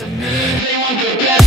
They want to afternoon.